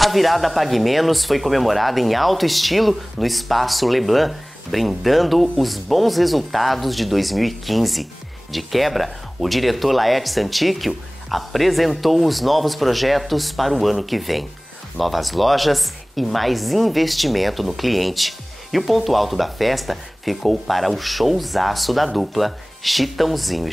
A virada Pague Menos foi comemorada em alto estilo no Espaço Leblanc, brindando os bons resultados de 2015. De quebra, o diretor Laerte Santíquio apresentou os novos projetos para o ano que vem. Novas lojas e mais investimento no cliente. E o ponto alto da festa ficou para o showzaço da dupla Chitãozinho e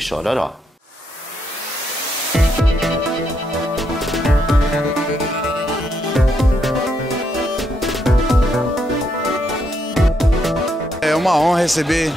Chororó. Uma honra receber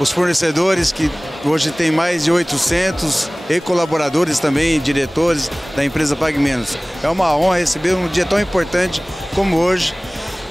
os fornecedores que hoje tem mais de 800 e colaboradores também, diretores da empresa Pague Menos. É uma honra receber um dia tão importante como hoje,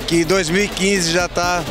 que 2015 já está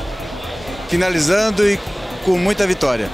finalizando e com muita vitória.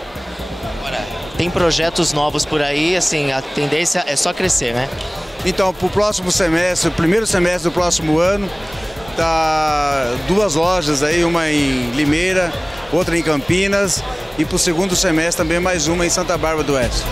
Agora, tem projetos novos por aí, assim, a tendência é só crescer, né? Então, para o próximo semestre, o primeiro semestre do próximo ano, tá duas lojas aí, uma em Limeira, outra em Campinas e para o segundo semestre também mais uma em Santa Bárbara do Oeste.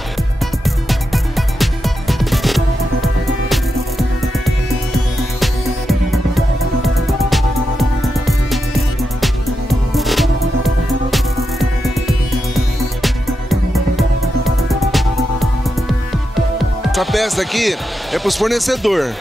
Essa peça aqui é para os fornecedores.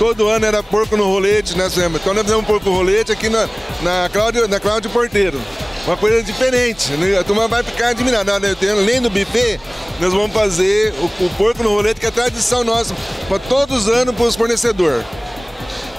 Todo ano era porco no rolete, né? Então nós fizemos porco rolete aqui na, na, Cláudio, na Cláudio Porteiro. Uma coisa diferente, né? a turma vai ficar admirada. Além do buffet, nós vamos fazer o, o porco no rolete, que é tradição nossa, para todos os anos para os fornecedores.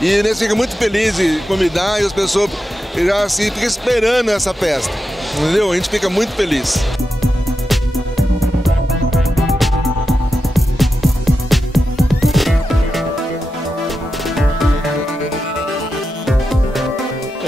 E nós ficamos muito felizes em convidar e as pessoas já assim, ficam esperando essa festa. Entendeu? A gente fica muito feliz.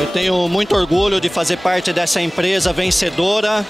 Eu tenho muito orgulho de fazer parte dessa empresa vencedora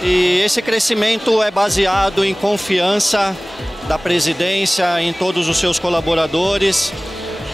e esse crescimento é baseado em confiança da presidência em todos os seus colaboradores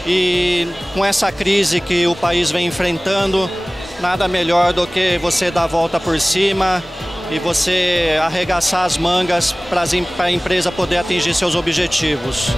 e com essa crise que o país vem enfrentando, nada melhor do que você dar a volta por cima e você arregaçar as mangas para a empresa poder atingir seus objetivos.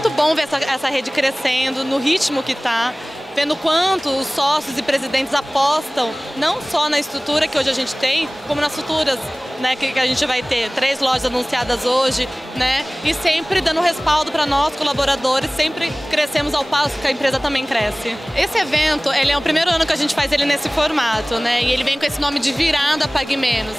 Muito bom ver essa, essa rede crescendo no ritmo que está, vendo quanto os sócios e presidentes apostam, não só na estrutura que hoje a gente tem, como nas futuras né, que, que, a gente vai ter. Três lojas anunciadas hoje, né? E sempre dando respaldo para nós, colaboradores, sempre crescemos ao passo que a empresa também cresce. Esse evento, ele é o primeiro ano que a gente faz ele nesse formato, né? E ele vem com esse nome de Virada Pague Menos,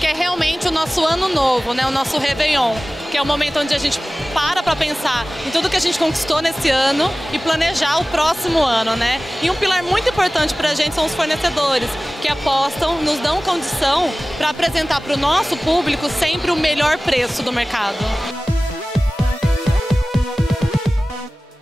que é realmente o nosso ano novo, né? O nosso Réveillon, que é o momento onde a gente para para pensar em tudo que a gente conquistou nesse ano e planejar o próximo ano, né? E um pilar muito importante para a gente são os fornecedores, que apostam, nos dão condição para apresentar para o nosso público sempre o melhor preço do mercado.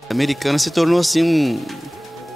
A Americana se tornou assim um,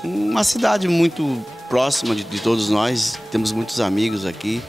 uma cidade muito próxima de, de todos nós, temos muitos amigos aqui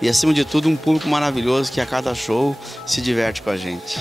e acima de tudo um público maravilhoso que a cada show se diverte com a gente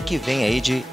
que, que vem aí de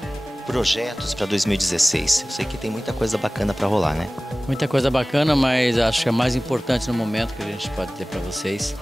projetos para 2016? Eu sei que tem muita coisa bacana para rolar, né? Muita coisa bacana, mas acho que a mais importante no momento que a gente pode ter para vocês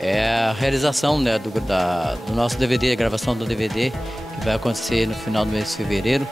é a realização né, do, da, do nosso DVD, a gravação do DVD, que vai acontecer no final do mês de fevereiro.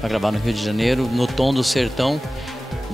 Vai gravar no Rio de Janeiro, no Tom do Sertão.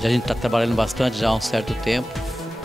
Já a gente está trabalhando bastante já há um certo tempo.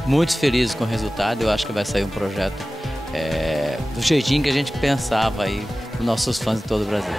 Muito felizes com o resultado. Eu acho que vai sair um projeto é, do jeitinho que a gente pensava aí nossos fãs de todo o Brasil.